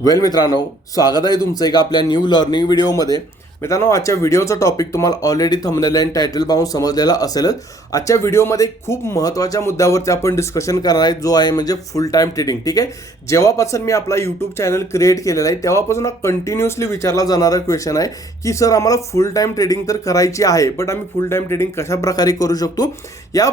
वेल मित्रांनो स्वागत आहे तुमचं एका आपल्या न्यू लर्निंग व्हिडिओमध्ये मित्रांनो आजच्या व्हिडिओचं टॉपिक तुम्हाला ऑलरेडी थंबनेल आणि टायटल पाहून समजलेला असेलच. आजच्या व्हिडिओमध्ये खूप महत्त्वाच्या मुद्द्यावरती आपण डिस्कशन करणार आहे जो आहे म्हणजे फुल टाईम ट्रेडिंग ठीक आहे? जेव्हापासून मी आपला यूट्यूब चॅनल क्रिएट केलेला आहे तेव्हापासून हा कंटिन्युअसली विचारला जाणारा क्वेश्चन आहे की सर आम्हाला फुल टाईम ट्रेडिंग तर करायची आहे बट आम्ही फुल टाईम ट्रेडिंग कशा प्रकारे करू शकतो? या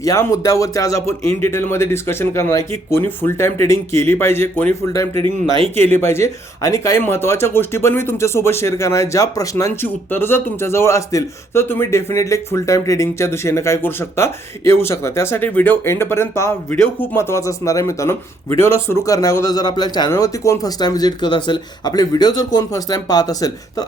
या मुद्द्यावरती आज आपण इन डिटेलमध्ये डिस्कशन करणार आहे की कोणी फुल टाईम ट्रेडिंग केली पाहिजे कोणी फुल टाईम ट्रेडिंग नाही केली पाहिजे आणि काही महत्त्वाच्या गोष्टी पण मी तुमच्यासोबत शेअर करणार आहे ज्या प्रश्नांची उत्तरं जर तुमच्याजवळ असतील तर तुम्ही डेफिनेटली एक फुल टाईम ट्रेडिंगच्या दिशेनं काय करू शकता येऊ शकता. त्यासाठी व्हिडिओ एंडपर्यंत पहा. व्हिडिओ खूप महत्त्वाचा असणार आहे मित्रांनो. व्हिडिओला सुरू करण्याअगोदर जर आपल्या चॅनलवरती कोण फर्स्ट टाइम व्हिजिट करत असेल आपले व्हिडिओ जर कोण फर्स्ट टाइम पाहत असेल तर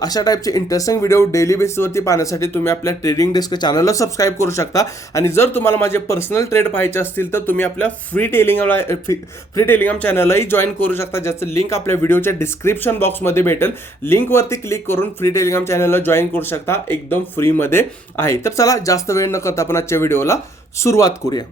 अशा टाईपचे इंटरेस्टिंग व्हिडिओ डेली बेसिसवरती पाहण्यासाठी तुम्ही आपल्या ट्रेडिंग डेस्क चॅनलला सबस्क्राईब करू शकता. आणि जर तुम्हाला माझे पर्सनल ट्रेड पाहायचे असतील तर तुम्ही आपल्या फ्री टेलिंगला फ्री टेलिग्राम चॅनललाही जॉईन करू शकता. ज्याचं लिंक आपल्या व्हिडिओच्या डिस्क्रिप्शन बॉक्समध्ये भेटेल. लिंकवरती क्लिक करून फ्री टेलिग्राम चॅनलला जॉईन करू शकता. एकदम फ्रीमध्ये आहे. तर चला जास्त वेळ न करता आपण आजच्या व्हिडिओला सुरुवात करूया.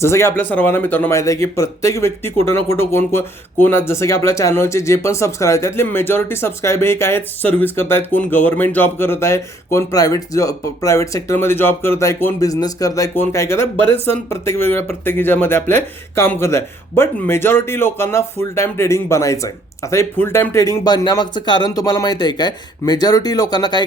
जसं की आपल्या सर्वांना मित्रांनो माहिती आहे की प्रत्येक व्यक्ती कुठं ना कुठं कोण कोण कोण जसं की आपल्या चॅनलचे जे पण सबस्क्राईब आहेत त्यातले मेजॉरिटी सबस्क्राईब हे काय आहेत? सर्व्हिस करत आहेत. कोण गव्हर्नमेंट जॉब करत आहे कोण प्रायव्हेट जॉब प्रायव्हेट सेक्टरमध्ये जॉब करत आहे कोण बिझनेस करत आहे कोण काय करत आहे? बरेच सण प्रत्येक वेगवेगळ्या प्रत्येक ह्याच्यामध्ये आपले काम करत आहे बट मेजॉरिटी लोकांना फुल टाईम ट्रेडिंग बनायचं आहे. आता हे फुल टाईम ट्रेडिंग बनण्यामागचं कारण तुम्हाला माहिती आहे काय? मेजॉरिटी लोकांना काय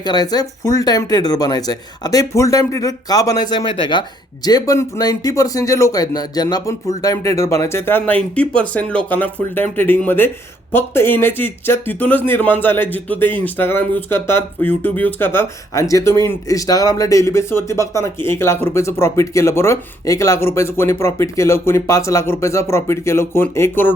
करायचं आहे फुल टाईम ट्रेडर बनायचं आहे आता हे फुल टाईम ट्रेडर का बनायचं आहे माहिती आहे का? जे पण नाईन्टी पर्सेंट जे लोक आहेत ना ज्यांना पण फुल टाईम ट्रेडर बनायचं आहे त्या नाईन्टी पर्सेंट लोकांना फुल टाईम ट्रेडिंगमध्ये फक्त येण्याची इच्छा तिथूनच निर्माण झाली आहे जिथून ते इंस्टाग्राम यूज करतात यूट्यूब यूज करतात. आणि जे तुम्ही इंस्टाग्रामला डेली बेसवरती बघता ना की एक लाख रुपयाचं प्रॉफिट केलं बरोबर? एक लाख रुपयाचं कोणी प्रॉफिट केलं कोणी पाच लाख रुपयाचं प्रॉफिट केलं कोण एक करोड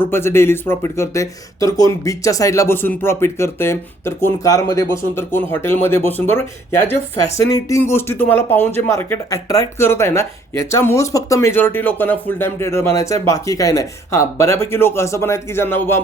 रुपयाचं डेलीच प्रॉफिट करते तर कोण बीचच्या साईडला बसून प्रॉफिट करते तर कोण कारमध्ये बसून तर कोण हॉटेलमध्ये बसून बरोबर? ह्या ज्या फॅसिनेटिंग गोष्टी तुम्हाला पाहून जे मार्केट अट्रॅक्ट करत आहे ना याच्यामुळेच फक्त मेजॉरिटी लोकांना फुल टाईम ट्रेडर बनायचं आहे बाकी काय नाही. हां बऱ्यापैकी लोक असं पण आहेत की ज्यांना बाबा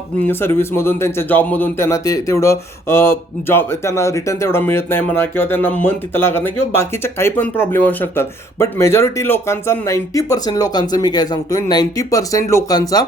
सर्व्हिसमधून त्यांच्या जॉबमधून त्यांना ते तेवढं जॉब त्यांना रिटर्न तेवढा मिळत नाही म्हणा किंवा त्यांना मन तिथं लागत नाही किंवा बाकीच्या काही पण प्रॉब्लेम असू शकतात. बट मेजॉरिटी लोकांचा नाईन्टी पर्सेंट लोकांचं मी काय सांगतोय नाईन्टी पर्सेंट लोकांचा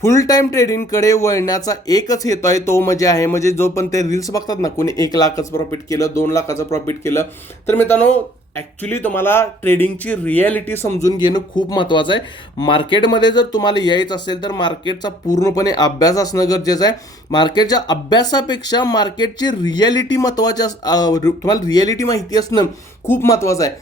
फुल टाईम ट्रेडिंगकडे वळण्याचा एकच हेतू आहे तो म्हणजे आहे म्हणजे जो पण ते रील्स बघतात ना कोणी एक लाखाचं प्रॉफिट केलं दोन लाखाचं प्रॉफिट केलं तर मित्रांनो ॲक्च्युली तुम्हाला ट्रेडिंगची रिॲलिटी समजून घेणं खूप महत्त्वाचं आहे. मार्केटमध्ये जर तुम्हाला यायचं असेल तर मार्केटचा पूर्णपणे अभ्यास असणं गरजेचं आहे. मार्केटच्या अभ्यासापेक्षा मार्केटची रिॲलिटी महत्त्वाची अस तुम्हाला रिॲलिटी माहिती असणं खूप महत्त्वाचं आहे.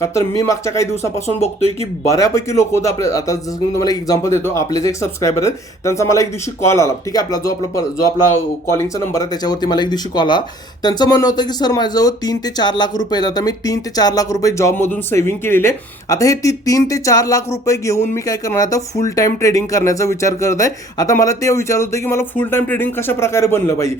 का तर मी मागच्या काही दिवसापासून बघतोय की बऱ्यापैकी लोक होतं आपल्या आता जसं मी तुम्हाला एक एक्झाम्पल देतो. आपले जे एक सबस्क्रायबर आहेत त्यांचा मला एक दिवशी कॉल आला. ठीक आहे आपला जो आपला पर- जो आपला कॉलिंगचा नंबर आहे त्याच्यावरती मला एक दिवशी कॉल आला. त्यांचं म्हणणं होतं की सर माझ्याजवळ तीन ते चार लाख रुपये आहेत. आता मी तीन ते चार लाख रुपये जॉबमधून सेव्हिंग केलेले आता हे ती तीन ते चार लाख रुपये घेऊन मी काय करणार? आता फुल टाईम ट्रेडिंग करण्याचा विचार करत आहे. आता मला ते विचार होतं की मला फुल टाईम ट्रेडिंग कशा प्रकारे बनलं पाहिजे?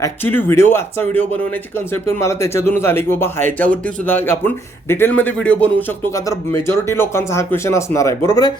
ॲक्च्युली व्हिडिओ आजचा व्हिडिओ बनवण्याची कन्सेप्ट मला त्याच्यातूनच आली की बाबा ह्याच्यावरती सुद्धा आपण डिटेलमध्ये व्हिडिओ बनवू शकतो का? तर मेजॉरिटी लोकांचा हा क्वेश्चन असणार आहे. बरोबर आहे?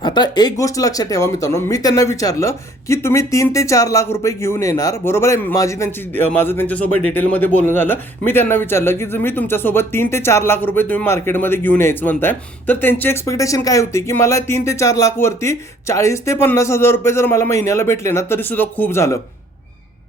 आता एक गोष्ट लक्षात ठेवा मित्रांनो. मी त्यांना विचारलं की तुम्ही तीन ते चार लाख रुपये घेऊन येणार. बरोबर आहे? माझी त्यांची माझं त्यांच्यासोबत डिटेलमध्ये बोलणं झालं. मी त्यांना विचारलं की जर मी तुमच्यासोबत तीन ते चार लाख रुपये तुम्ही मार्केटमध्ये घेऊन यायचं म्हणताय तर त्यांची एक्सपेक्टेशन काय होती? की मला तीन ते चार लाखवरती चाळीस ते पन्नास हजार रुपये जर मला महिन्याला भेटले ना तरी सुद्धा खूप झालं.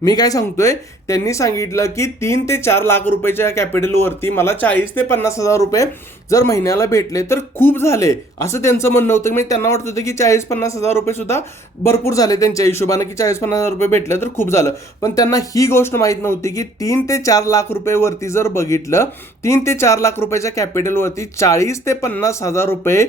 मी काय सांगतोय? त्यांनी सांगितलं की तीन ते चार लाख रुपयाच्या कॅपिटलवरती मला चाळीस ते पन्नास हजार रुपये जर महिन्याला भेटले तर खूप झाले. असं त्यांचं म्हणणं होतं. मी त्यांना वाटत होतं की चाळीस पन्नास हजार रुपये सुद्धा भरपूर झाले त्यांच्या हिशोबानं की चाळीस पन्नास हजार रुपये भेटले तर खूप झालं. पण त्यांना ही गोष्ट माहीत नव्हती की तीन ते चार लाख रुपयेवरती जर बघितलं तीन ते चार लाख रुपयाच्या कॅपिटलवरती चाळीस ते पन्नास हजार रुपये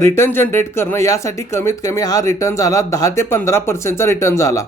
रिटर्न जनरेट करणं यासाठी कमीत कमी हा रिटर्न झाला दहा ते पंधरा पर्सेंटचा रिटर्न झाला.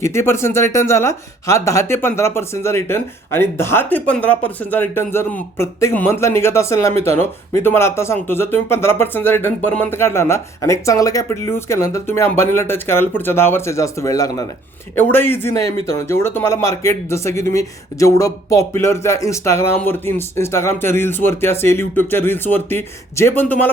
किती पर्सेंटचा रिटर्न झाला? हा दहा ते पंधरा पर्सेंटचा रिटर्न आणि दहा ते पंधरा पर्सेंटचा रिटर्न जर प्रत्येक मंथला निघत असेल ना मित्रांनो मी तुम्हाला आता सांगतो जर तुम्ही पंधरा पर्सेंटचा रिटर्न पर मंथ काढला ना आणि एक चांगलं कॅपिटल यूज केलं तर तुम्ही अंबानीला टच करायला पुढच्या दहा वर्षात जास्त वेळ लागणार नाही. एवढं इझी नाही मित्रांनो. जेवढं तुम्हाला मार्केट जसं की तुम्ही जेवढं पॉप्युलर त्या इंस्टाग्रामवरती इंस्टाग्रामच्या रील्सवरती असेल यूट्यूबच्या रील्सवरती जे पण तुम्हाला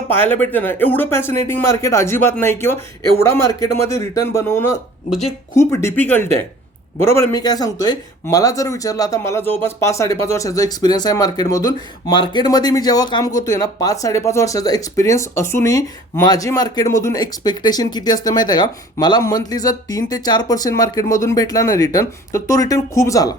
पाहायला भेटते ना एवढं फॅसिनेटिंग मार्केट अजिबात नाही. किंवा एवढा मार्केटमध्ये रिटर्न बनवणं म्हणजे खूप डिफिकल्ट आहे. बरोबर मी काय सांगतोय? मला जर विचारलं आता मला जवळपास पाच साडेपाच वर्षाचा एक्सपिरियन्स आहे मार्केटमधून. मार्केटमध्ये मी जेव्हा काम करतोय ना पाच साडेपाच वर्षाचा एक्सपिरियन्स असूनही माझी मार्केटमधून एक्सपेक्टेशन किती असते माहिती आहे का? मला मंथली जर तीन ते चार पर्सेंट मार्केटमधून भेटला ना रिटर्न तर तो रिटर्न खूप झाला.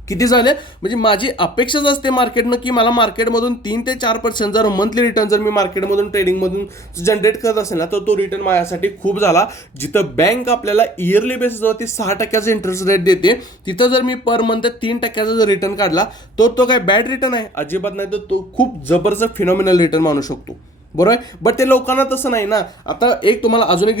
किती झाले? म्हणजे माझी अपेक्षाच असते मार्केटनं की मला मार्केटमधून तीन ते चार पर्सेंट जर मंथली रिटर्न जर मी मार्केटमधून ट्रेडिंगमधून जनरेट करत असेल ना तर तो रिटर्न माझ्यासाठी खूप झाला. जिथं बँक आपल्याला इयरली बेसिसवरती सहा टक्क्याचा इंटरेस्ट रेट देते तिथं जर मी पर मंथ तीन टक्क्याचा जर रिटर्न काढला तर तो काय बॅड रिटर्न आहे? अजिबात नाही तर तो खूप जबरदस्त फिनॉमिनल रिटर्न मानू शकतो. बरोबर आहे? बट ते लोकांना तसं नाही ना. आता एक तुम्हाला अजून एक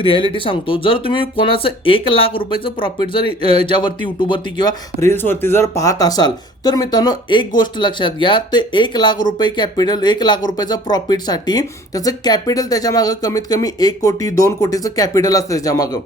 रियालिटी सांगतो. जर तुम्ही कोणाचं एक लाख रुपयाचं प्रॉफिट जर ज्यावरती यूट्यूबवरती किंवा रील्सवरती जर पाहत असाल तर मित्रांनो एक गोष्ट लक्षात घ्या. ते एक लाख रुपये कॅपिटल एक लाख रुपयाचं प्रॉफिटसाठी त्याचं कॅपिटल त्याच्या मागं कमीत कमी एक कोटी दोन कोटीचं कॅपिटल असतं त्याच्या मागं.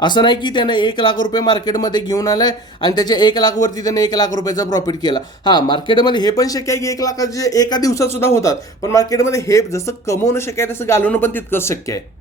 असं नाही की त्यानं एक लाख रुपये मार्केटमध्ये घेऊन आलाय आणि त्याच्या एक लाखवरती त्याने एक लाख रुपयाचा प्रॉफिट केला. हा मार्केटमध्ये हे पण शक्य आहे की एक लाखाचे एका दिवसात सुद्धा होतात. पण मार्केटमध्ये हे जसं कमवणं शक्य आहे तसं घालवणं पण तितकंच शक्य आहे.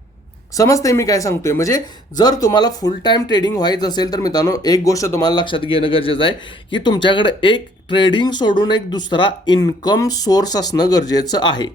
समजते मी काय सांगतोय? म्हणजे जर तुम्हाला फुल टाइम ट्रेडिंग व्हायचं असेल तर मित्रांनो एक गोष्ट तुम्हाला लक्षात घेणं गरजेचं आहे की तुमच्याकडे एक ट्रेडिंग सोडून एक दुसरा इन्कम सोर्स असणं गरजेचं आहे.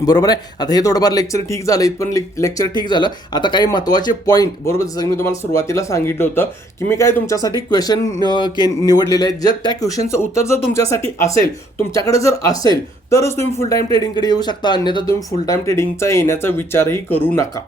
बरोबर आहे? आता हे थोडंफार लेक्चर ठीक झालं इथपण लेक्चर ठीक झालं. आता काही महत्त्वाचे पॉईंट बरोबर जसं मी तुम्हाला सुरुवातीला सांगितलं होतं की मी काय तुमच्यासाठी क्वेश्चन के निवडलेले आहेत. जर त्या क्वेश्चनचं उत्तर जर तुमच्यासाठी असेल तुमच्याकडे जर असेल तरच तुम्ही फुल टाईम ट्रेडिंगकडे येऊ शकता. अन्यथा तुम्ही फुल टाईम ट्रेडिंगचा येण्याचा विचारही करू नका.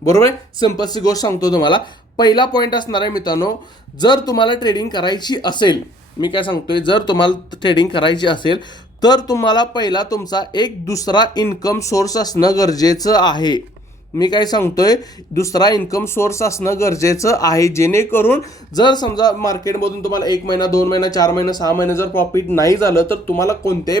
बरोबर आहे? सिम्पलची गोष्ट सांगतो तुम्हाला. पहिला पॉईंट असणार आहे मित्रांनो जर तुम्हाला ट्रेडिंग करायची असेल मी काय सांगतोय? जर तुम्हाला ट्रेडिंग करायची असेल तर तुम्हाला पहिला तुमचा एक दुसरा इन्कम सोर्स असणं गरजेचं आहे. मी काय सांगतोय दुसरा इन्कम सोर्स असणं गरजेचं आहे. जेणेकरून जर समजा मार्केटमधून तुम्हाला एक महिना दोन महिना चार महिना सहा महिने जर प्रॉफिट नाही झालं तर तुम्हाला कोणत्याही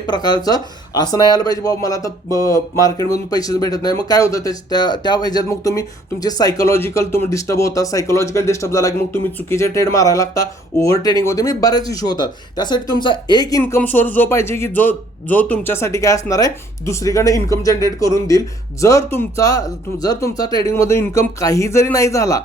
प्रकारचं असं नाही आलं पाहिजे बाबा मला तर मार्केटमधून पैसे भेटत नाही. मग काय होतं त्या त्या ह्याच्यात मग तुम्ही तुमचे सायकोलॉजिकल तुम्ही डिस्टर्ब होता सायकोलॉजिकल डिस्टर्ब झाला की मग तुम्ही चुकीचे ट्रेड मारायला लागता ओव्हर ट्रेडिंग होते मी बरेच इश्यू होतात. त्यासाठी तुमचा एक इन्कम सोर्स जो पाहिजे की जो जो तुमच्यासाठी काय असणार आहे दुसरीकडे इन्कम जनरेट करून देईल. जर तुमचा जर तुमचा ट्रेडिंगमध्ये इन्कम काही जरी नाही झाला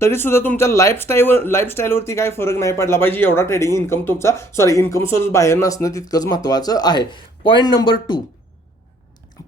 तरीसुद्धा तुमच्या लाईफस्टाईलवर लाईफस्टाईलवरती काय फरक नाही पडला पाहिजे एवढा ट्रेडिंग इन्कम तुमचा सॉरी इन्कम सोर्स बाहेर नसणं तितकंच महत्त्वाचं आहे. Point number two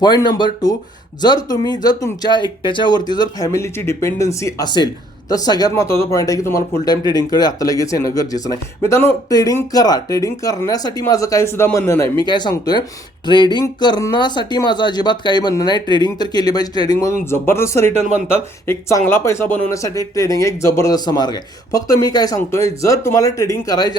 point number two जर तुम्ही जर तुमच्या एकट्याच्यावरती जर फॅमिलीची डिपेंडन्सी असेल तर सगळ्यात महत्त्वाचा पॉईंट आहे की तुम्हाला फुल टाईम ट्रेडिंगकडे आता लगेच येणं गरजेचं नाही. मित्रांनो ट्रेडिंग करा. ट्रेडिंग करण्यासाठी माझं काही सुद्धा म्हणणं नाही. मी काय सांगतोय ट्रेडिंग करण्यासाठी माझं अजिबात काही म्हणणं नाही. ट्रेडिंग तर केली पाहिजे. ट्रेडिंगमधून जबरदस्त रिटर्न बनतात. एक चांगला पैसा बनवण्यासाठी ट्रेडिंग एक जबरदस्त मार्ग आहे. फक्त मी काय सांगतोय जर तुम्हाला ट्रेडिंग करायची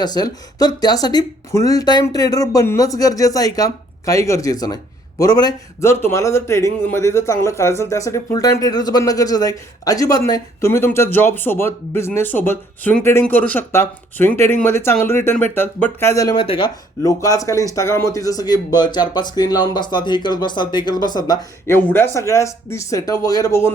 असेल तर त्यासाठी फुल टाईम ट्रेडर बनणंच गरजेचं आहे का? काही गरजेचं नाही. बरोबर आहे? जर तुम्हाला जर ट्रेडिंगमध्ये जर चांगलं करायचं असेल त्यासाठी फुल टाईम ट्रेडरचं बनणं गरजेचं आहे. अजिबात नाही. तुम्ही तुमच्या जॉबसोबत बिझनेससोबत स्विंग ट्रेडिंग करू शकता. स्विंग ट्रेडिंगमध्ये चांगलं रिटर्न भेटतात. बट काय झालं माहिती आहे का? लोक आजकाल इंस्टाग्रामवरती जसं की ब- चार पाच स्क्रीन लावून बसतात हे करत बसतात ते करत बसतात ना. एवढ्या सगळ्या सेटअप वगैरे बघून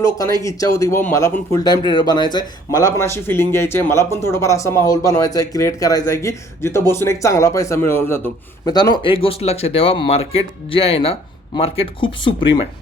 लोकांना एक इच्छा होती की बाबा मला पण फुल टाईम ट्रेडर बनायचं आहे मला पण अशी फिलिंग घ्यायची आहे. मला पण थोडंफार असा माहोल बनवायचा आहे क्रिएट करायचा आहे की जिथं बसून एक चांगला पैसा मिळवला जातो. मित्रांनो एक गोष्ट लक्षात ठेवा. मार्केट जे आहे ना मार्केट खूप सुप्रीम आहे.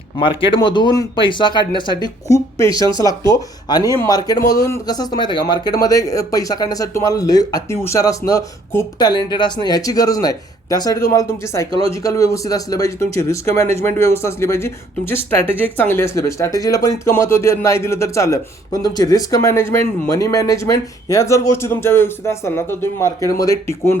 मार्केटमधून पैसा काढण्यासाठी खूप पेशन्स लागतो आणि मार्केटमधून कसं असतं माहिती आहे का? मार्केटमध्ये पैसा काढण्यासाठी तुम्हाला लय अति हुशार असणं खूप टॅलेंटेड असणं ह्याची गरज नाही. त्यासाठी तुम्हाला तुमची सायकोलॉजिकल व्यवस्थित असली पाहिजे तुमची रिस्क मॅनेजमेंट व्यवस्था असली पाहिजे तुमची स्ट्रॅटेजी एक चांगली असली पाहिजे. स्ट्रॅटेजीला पण इतकं महत्त्व दे नाही दिलं तर चालेल. पण तुमची रिस्क मॅनेजमेंट मनी मॅनेजमेंट ह्या जर गोष्टी तुमच्या व्यवस्थित असतात ना तर तुम्ही मार्केटमध्ये टिकून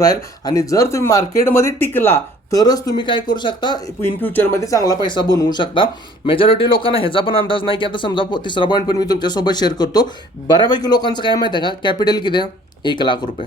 राहील. आणि जर तुम्ही मार्केटमध्ये टिकला तरच तुम्ही काय करू शकता इन फ्युचरमध्ये चांगला पैसा बनवू शकता. मेजॉरिटी लोकांना ह्याचा पण अंदाज नाही की आता समजा तिसरा पॉईंट पण मी तुमच्यासोबत शेअर करतो. बऱ्यापैकी लोकांचं काय माहिती आहे का? कॅपिटल किती आहे? एक लाख रुपये.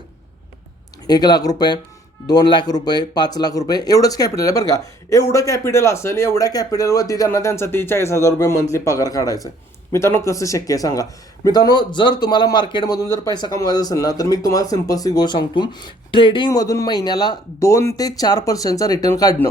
एक लाख रुपये. दोन लाख रुपये पाच लाख रुपये एवढंच कॅपिटल आहे बरं का. एवढं कॅपिटल असेल एवढ्या कॅपिटलवरती त्यांना त्यांचा ती चाळीस हजार रुपये मंथली पगार काढायचा आहे मित्रांनो कसं शक्य आहे सांगा. मित्रांनो जर तुम्हाला मार्केटमधून जर पैसा कमवायचा असेल ना तर मी तुम्हाला सिम्पलसी गोष्ट सांगतो. ट्रेडिंगमधून महिन्याला दोन ते चार पर्सेंटचा रिटर्न काढणं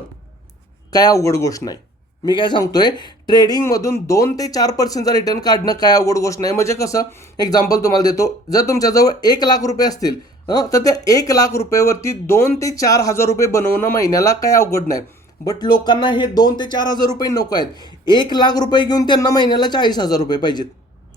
काय अवघड गोष्ट नाही. मी काय सांगतोय ट्रेडिंगमधून दोन ते चार पर्सेंटचा रिटर्न काढणं काय अवघड गोष्ट नाही. म्हणजे कसं एक्झाम्पल तुम्हाला देतो. जर तुमच्याजवळ एक लाख रुपये असतील तर त्या एक लाख रुपयेवरती दोन ते चार हजार रुपये बनवणं महिन्याला काय अवघड नाही. बट लोकांना हे दोन ते चार हजार रुपये नको आहेत. एक लाख रुपये घेऊन त्यांना महिन्याला चाळीस हजार रुपये पाहिजेत.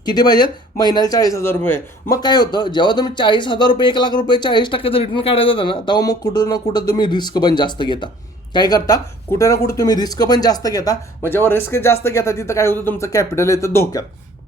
किती पाहिजेत? महिन्याला चाळीस हजार रुपये. मग काय होतं? जेव्हा तुम्ही चाळीस हजार रुपये एक लाख रुपये चाळीस टक्क्याचं रिटर्न काढायचं होतं ना तेव्हा मग कुठं ना कुठं तुम्ही रिस्क पण जास्त घेता. काय करता? कुठे ना कुठे तुम्ही रिस्क पण जास्त घेता. मग जेव्हा रिस्क जास्त घेता तिथं काय होतं? तुमचं कॅपिटल येतं धोक्यात.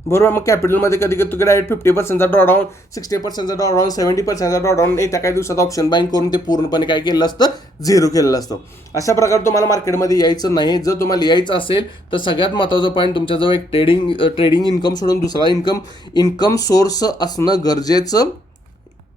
बरोबर मग कॅपिटलमध्ये कधी कधी तुकडे डायरेक्ट फिफ्टी पर्सेंटचा ड्रॉडाऊन सिक्स्टी पर्सेंटचा ड्रॉडाऊन सेव्हन्टी पर्सेंटचा ड्रॉडाऊन येत्या काही दिवसात ऑप्शन बाईंग करून ते पूर्णपणे काय केलं असतं? झिरो केलेलं असतं. अशा प्रकारे तुम्हाला मार्केटमध्ये यायचं नाही. जर तुम्हाला यायचं असेल तर सगळ्यात महत्त्वाचं पॉईंट तुमच्याजवळ एक ट्रेडिंग ट्रेडिंग इन्कम सोडून दुसरा इन्कम इन्कम सोर्स असणं गरजेचं.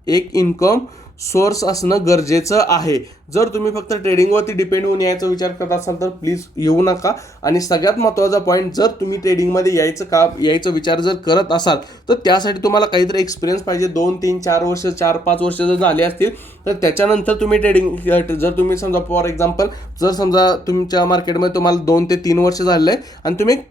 एक इन्कम सोर्स असणं गरजेचं आहे. जर तुम्ही फक्त ट्रेडिंगवरती डिपेंड होऊन यायचा विचार करत असाल तर प्लीज येऊ नका. आणि सगळ्यात महत्त्वाचा पॉईंट जर तुम्ही ट्रेडिंगमध्ये यायचं का यायचा विचार जर करत असाल तर त्यासाठी तुम्हाला काहीतरी एक्सपिरियन्स पाहिजे. दोन तीन चार वर्ष चार पाच वर्ष जर झाले असतील तर त्याच्यानंतर तुम्ही ट्रेडिंग जर तुम्ही समजा फॉर एक्झाम्पल जर समजा तुमच्या मार्केटमध्ये तुम्हाला दोन ते तीन वर्ष झाले आहे आणि तुम्ही एक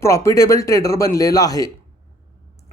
प्रॉफिटेबल ट्रेडर बनलेला आहे.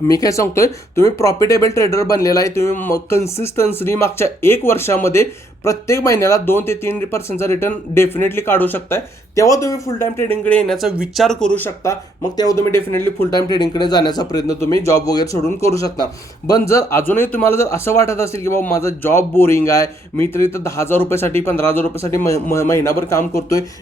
मी काय सांगतोय तुम्ही प्रॉफिटेबल ट्रेडर बनलेला आहे तुम्ही कन्सिस्टन्सली मागच्या एक वर्षामध्ये प्रत्येक महिन्याला दोन ते तीन पर्सेंटचा रिटर्न डेफिनेटली काढू शकताय. तेव्हा तुम्ही फुल टाईम ट्रेडिंगकडे येण्याचा विचार करू शकता. मग तेव्हा तुम्ही डेफिनेटली फुल टाईम ट्रेडिंगकडे जाण्याचा प्रयत्न तुम्ही जॉब वगैरे सोडून करू शकता. पण जर अजूनही तुम्हाला जर असं वाटत असेल की बाबा माझा जॉब बोरिंग आहे मी तर इथं दहा हजार रुपयासाठी पंधरा हजार रुपयासाठी म- म- महिनाभर काम करतोय.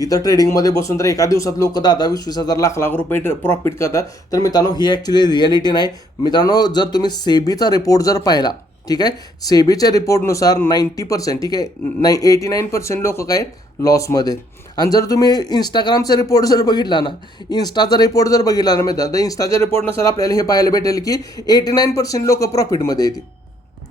इथं ट्रेडिंगमध्ये बसून तर एका दिवसात लोक दहा दहा वीस वीस हजार लाख लाख रुपये प्रॉफिट करतात. तर मित्रांनो ही ॲक्च्युली रियालिटी नाही. मित्रांनो जर तुम्ही सेबीचा रिपोर्ट जर पाहिला ठीक आहे? सेबीच्या रिपोर्टनुसार नाईन्टी पर्सेंट ठीक आहे? नाई एटी नाईन पर्सेंट लोक काय लॉसमध्ये आणि जर तुम्ही इंस्टाग्रामचा रिपोर्ट जर बघितला ना इन्स्टाचा रिपोर्ट जर बघितला ना मित्रांनो तर इन्स्टाच्या रिपोर्टनुसार आपल्याला हे पाहायला भेटेल की एटी नाईन पर्सेंट लोक प्रॉफिटमध्ये येतील.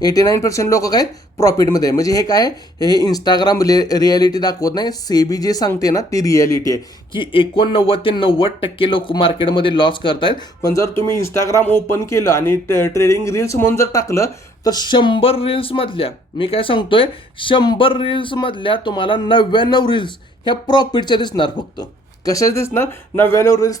एटी नाईन पर्सेंट लोक काय प्रॉफिटमध्ये आहे. म्हणजे हे काय हे इंस्टाग्राम रियालिटी दाखवत नाही. सेबी जे सांगते ना ती रियालिटी आहे. की एकोणनव्वद ते नव्वद टक्के लोक मार्केटमध्ये लॉस करतायत. पण जर तुम्ही इंस्टाग्राम ओपन केलं आणि ट्रेडिंग रील्स म्हणून जर टाकलं तर शंभर रील्समधल्या मी काय सांगतोय? शंभर रील्समधल्या तुम्हाला नव्याण्णव रील्स ह्या प्रॉफिटच्या दिसणार फक्त. कशाच दिसणार? नव्याण्णव रील्स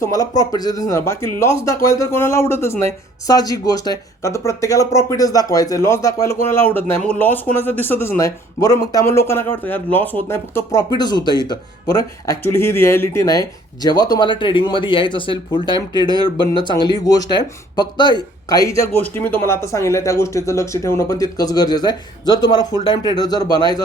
तुम्हाला प्रॉफिटचे दिसणार. बाकी लॉस दाखवायला तर कोणाला आवडतच नाही. साहजिक गोष्ट आहे. का तर प्रत्येकाला प्रॉफिटच दाखवायचं आहे लॉस दाखवायला कोणाला आवडत नाही. मग लॉस कोणाचा दिसतच नाही. बरोबर मग त्यामुळे लोकांना काय वाटतं? यार लॉस होत नाही फक्त प्रॉफिटच होतं इथं. बरोबर ॲक्च्युली ही रियालिटी नाही. जेव्हा तुम्हाला ट्रेडिंगमध्ये यायचं असेल फुल टाईम ट्रेडर बनणं चांगली गोष्ट आहे. फक्त काही ज्या गोष्टी मी तुम्हाला आता सांगितल्या त्या गोष्टीचं लक्ष ठेवणं पण तितकंच गरजेचं आहे. जर तुम्हाला फुल टाईम ट्रेडर जर बनायचं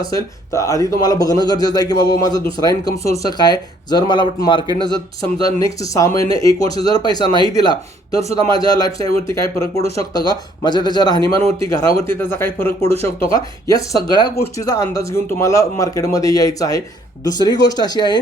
असेल तर आधी तुम्हाला बघणं गरजेचं आहे की बाबा माझा दुसरा इन्कम सोर्स काय जर मला मार्केटनं जर समजा नेक्स्ट सहा महिने एक वर्ष जर पैसा नाही दिला तर सुद्धा माझ्या लाईफस्टाईलवरती काय फरक पडू शकतो का? माझ्या त्याच्या राहणीमानवरती घरावरती त्याचा काही फरक पडू शकतो का? या सगळ्या गोष्टीचा अंदाज घेऊन तुम्हाला मार्केटमध्ये यायचं आहे. दुसरी गोष्ट अशी आहे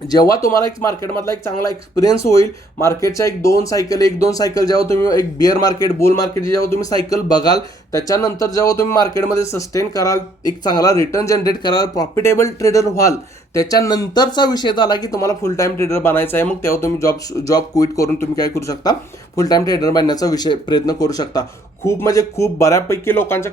जेव्हा तुम्हाला एक मार्केटमधला एक चांगला एक्सपिरियन्स होईल मार्केटच्या एक दोन सायकल एक दोन सायकल जेव्हा तुम्ही एक बिअर मार्केट बुल मार्केट जेव्हा तुम्ही सायकल बघाल त्याच्यानंतर जेव्हा तुम्ही मार्केटमध्ये सस्टेन कराल एक चांगला रिटर्न जनरेट कराल प्रॉफिटेबल ट्रेडर व्हाल त्याच्यानंतरचा विषय झाला की तुम्हाला फुल टाईम ट्रेडर बनायचा आहे. मग तेव्हा तुम्ही जॉब जॉब क्विट करून तुम्ही काय करू शकता? फुल टाईम ट्रेडर बनण्याचा विषय प्रयत्न करू शकता. खूप म्हणजे खूप बऱ्यापैकी लोकांच्या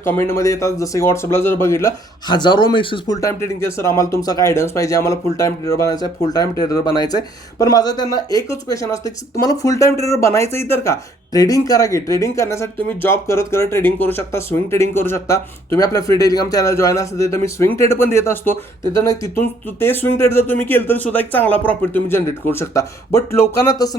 कमेंटमध्ये येतात. जसं की व्हॉट्सअपला जर बघितलं हजारो मेसेज फुल टाईम ट्रेडिंगचे सर आम्हाला तुमचा गायडन्स पाहिजे आम्हाला फुल टाईम ट्रेडर बनायचं आहे फुल टाईम ट्रेडर बनायचं आहे पण माझं त्यांना एकच क्वेश्चन असतं की तुम्हाला फुल टाईम ट्रेडर बनायचं तर का? ट्रेडिंग करा की. ट्रेडिंग करण्यासाठी तुम्ही जॉब करत करत ट्रेडिंग करू शकता स्विंग ट्रेडिंग करू शकता. तुम्ही आपल्या फ्री टेलिग्राम चॅनल जॉईन असतं तर मी स्विंग ट्रेड पण देत असतो. तिथं तिथून ते स्विंग ट्रेड जर तुम्ही केलं तरी सुद्धा एक चांगला प्रॉफिट तुम्ही जनरेट करू शकता. बट लोकांना तसं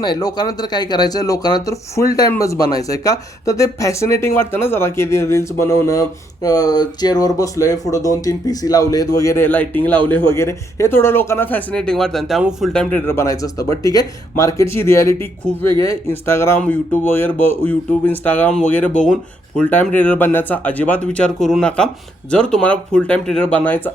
नाही. लोकांना तर काय करायचं आहे लोकांना तर फुल टाईमच बनायचं आहे का? तर ते फॅसिनेटिंग वाटतं ना जरा की रील्स बनवणं चेअरवर बसलोय पुढं दोन तीन पी सी लावलेत वगैरे लायटिंग लावले वगैरे हे थोडं लोकांना फॅसिनेटिंग वाटतं आणि त्यामुळे फुल टाईम ट्रेडर बनायचं असतं. बट ठीक आहे मार्केटची रियालिटी खूप वेगळी आहे. इंस्टाग्राम यूट्यूब वगैरे ब यूट्यूब इंस्टाग्राम वगैरे बघून फुल टाईम ट्रेडर बनण्याचा अजिबात विचार करू नका. जर तुम्हाला फुल टाईम ट्रेडर बनायचं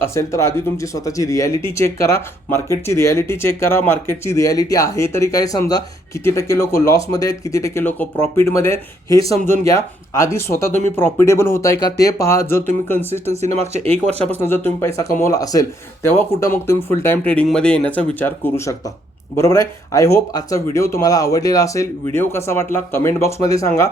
असेल तर आधी तुमची स्वतःची रियालिटी चेक करा. मार्केटची रियालिटी चेक करा. मार्केटची रियालिटी आहे तरी काय समजा. किती टक्के लोक लॉसमध्ये आहेत किती टक्के लोक प्रॉफिटमध्ये आहेत हे समजून घ्या. आधी स्वतः तुम्ही प्रॉफिटेबल होत आहे का ते पहा. जर तुम्ही कन्सिस्टन्सीने मागच्या एक वर्षापासून जर तुम्ही पैसा कमवला असेल तेव्हा कुठं मग तुम्ही फुल टाईम ट्रेडिंगमध्ये येण्याचा विचार करू शकता. बरोबर आहे? आय होप आजचा व्हिडिओ तुम्हाला आवडलेला असेल. व्हिडिओ कसा वाटला? कमेंट बॉक्समध्ये सांगा.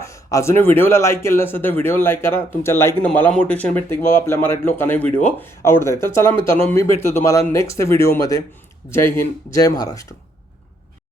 अजूनही व्हिडिओला लाईक केलं नसेल तर व्हिडिओला लाईक करा. तुमच्या लाईकनं मला मोटिवेशन भेटते की बाबा आपल्या मराठी लोकांना व्हिडिओ आवडत आहे तर चला मित्रांनो मी भेटतो तुम्हाला नेक्स्ट व्हिडिओमध्ये जय हिंद जय महाराष्ट्र.